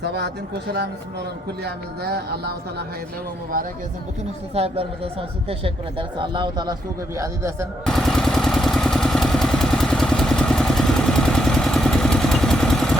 Sabahattin Koşalan ismini olan kulliyemizde Allah-u Teala hayırlı ve mübarek etsin. Bütün hisse sahiplerimize sonsuz teşekkür ederiz. Allah-u Teala su gibi aziz etsin.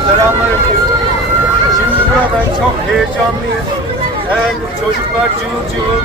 Selamünaleyküm. Şimdi burada çok heyecanlıyız. Efendim çocuklar cıvıl cıvıl.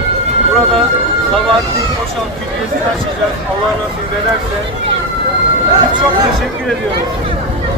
Burada Sabahattin Koşal Külliyesi'ni açacağız. Allah nasip ederse. Biz çok teşekkür ediyoruz.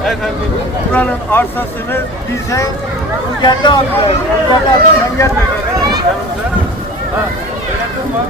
Efendim buranın arsasını bize Nurgelli abi verdi. Nurgelli abi sen gel böyle yanımıza. Ha, yönetim var.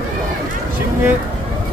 Şimdi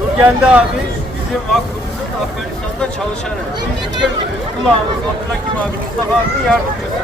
Nurgelli abi bizim vakfımızın Afganistan'da çalışanı. Biz gördük kulağımız Abdülhakim abi, Mustafa abinin yardımcısı.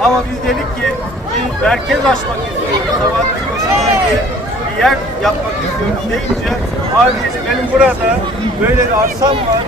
Ama biz dedik ki bir merkez açmak istiyoruz. Sabahattin Koşan'da bir, yer yapmak istiyoruz deyince abi dedi benim burada böyle bir arsam var.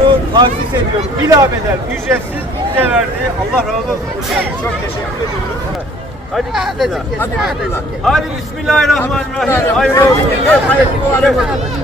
Bunu tahsis ediyorum. Bilabeder ücretsiz bize verdi. Allah razı olsun. Çok teşekkür ediyoruz. Hadi bismillah. Hadi bismillah. Hadi bismillahirrahmanirrahim. Hayırlı olsun.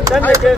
Sen de gel.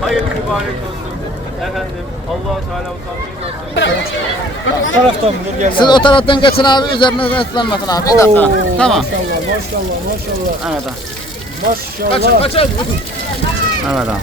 Hayırlı mübarek olsun. Efendim Allah Teala. Taraftan mı? Gel. Siz o taraftan geçin abi üzerine ıslanmasın abi. Bir dakika. Tamam. Maşallah maşallah maşallah. Evet abi. Maşallah. Evet abi.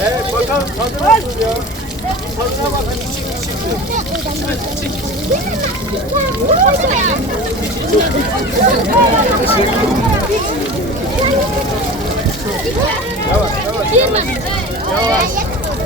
Evet bakalım tadı nasıl ya? Tadına bakın içi içi.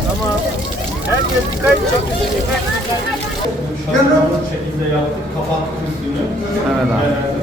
Tamam. Herkes dikkat edin. Bu şekilde yaptık. Kapattık üstünü. Evet abi.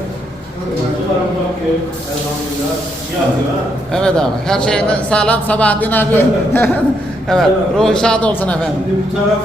Evet abi. Her şeyinde sağlam Sabahattin abi. evet. Ruhu şad olsun efendim. Şimdi bu taraf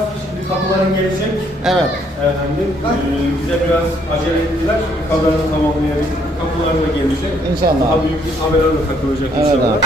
kapıların gelecek. Evet. Efendim e, bize biraz acele ettiler. Kalanı tamamlayabildik. Kapılar da gelecek. İnşallah. Daha büyük bir kamera da takılacak Evet inşallah. abi.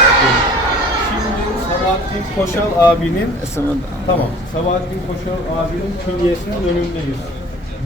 Şimdi Sabahattin Koşal abinin İsmi Tamam. Sabahattin Koşal abinin külliyesinin önündeyiz.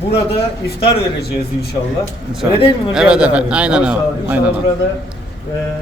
Burada iftar vereceğiz inşallah. İnşallah. Öyle değil mi Nurgül Evet abi? efendim, aynen Maşallah. abi, İnşallah aynen abi. burada e,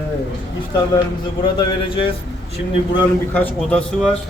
iftarlarımızı burada vereceğiz. Şimdi buranın birkaç odası var.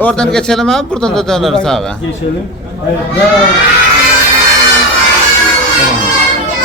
Oradan Sıra- geçelim abi. Buradan da döneriz Buradan abi. Geçelim. Evet. Ve,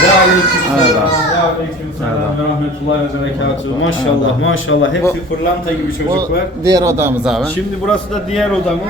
ve aleyküm Evet abi. Ve aleyküm selam. Ve rahmetullahi ve berekatuhu. Maşallah maşallah. Hepsi fırlanta gibi Bu çocuklar. diğer odamız abi. Şimdi burası da diğer odamız.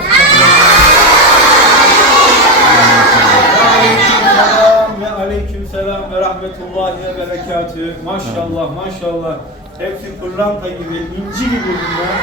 Aleykümselam ve aleykümselam ve rahmetullahi ve berekatü. Maşallah maşallah. Hepsi pırlanta gibi, inci gibi bunlar.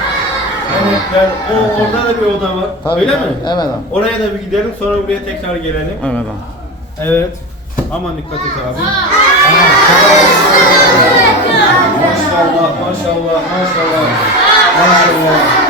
Emekler. O orada da bir oda var. Tabii, Öyle mi? Evet abi. Oraya da bir gidelim sonra buraya tekrar gelelim. Evet abi. Evet. Aman dikkat et abi. Maşallah, maşallah, maşallah. Maşallah.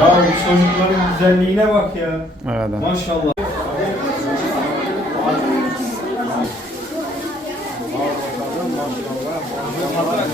Ya bu çocukların güzelliğine bak ya. Evet abi. Maşallah. Maşallah.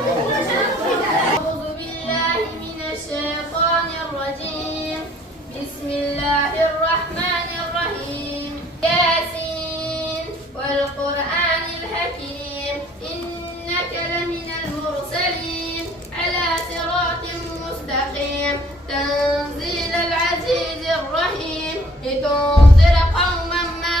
تنزيل العزيز الرحيم لتنذر قوما ما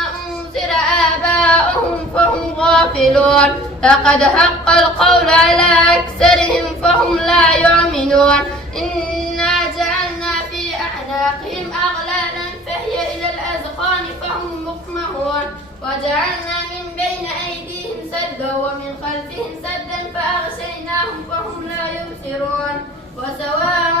أنذر آباؤهم فهم غافلون. لقد حق القول على أكثرهم فهم لا يؤمنون. إنا جعلنا في أعناقهم أغلالا فهي إلى الأذقان فهم مقمحون وجعلنا من بين أيديهم سدا ومن خلفهم سدا فأغشيناهم فهم لا يبصرون. وسواء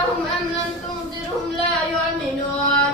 أنذرتهم أم لم تنذرهم لا يؤمنون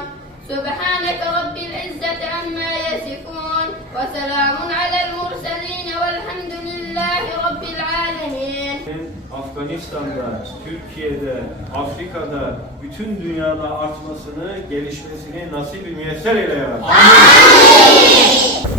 سبحانك رب العزة عما يصفون وسلام على المرسلين والحمد لله رب العالمين Afganistan'da, Türkiye'de, Afrika'da, bütün dünyada artmasını, gelişmesini nasip-i müyesser eyle ya Rabbi.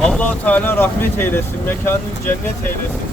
allah Teala rahmet eylesin, mekanını cennet eylesin.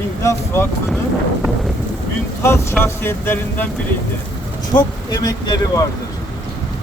İhlas Vakfı'nın mümtaz şahsiyetlerinden biriydi. Çok emekleri vardır.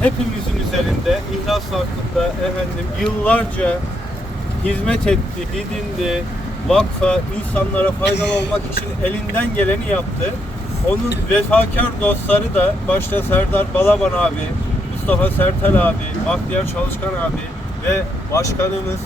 Hepimizin üzerinde İhlas Vakfı'nda efendim yıllarca hizmet etti, didindi, vakfa, insanlara faydalı olmak için elinden geleni yaptı. Onun vefakar dostları da başta Serdar Balaban abi, Mustafa Sertel abi, Bahtiyar Çalışkan abi ve başkanımız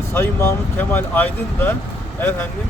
e, Sayın Mahmut Kemal Aydın da efendim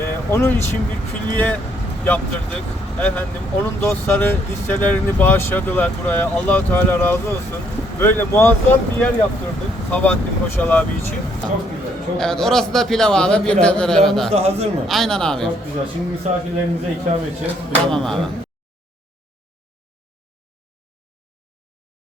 e, onun için bir külliye yaptırdık. Efendim onun dostları listelerini bağışladılar buraya. Allahu Teala razı olsun. Böyle muazzam bir yer yaptırdık Sabahattin Koşal abi için. Çok güzel. Çok Evet güzel. orası da pilav abi bir evet. da hazır mı? Aynen abi. Çok güzel. Şimdi misafirlerimize ikram edeceğiz. Tamam abi.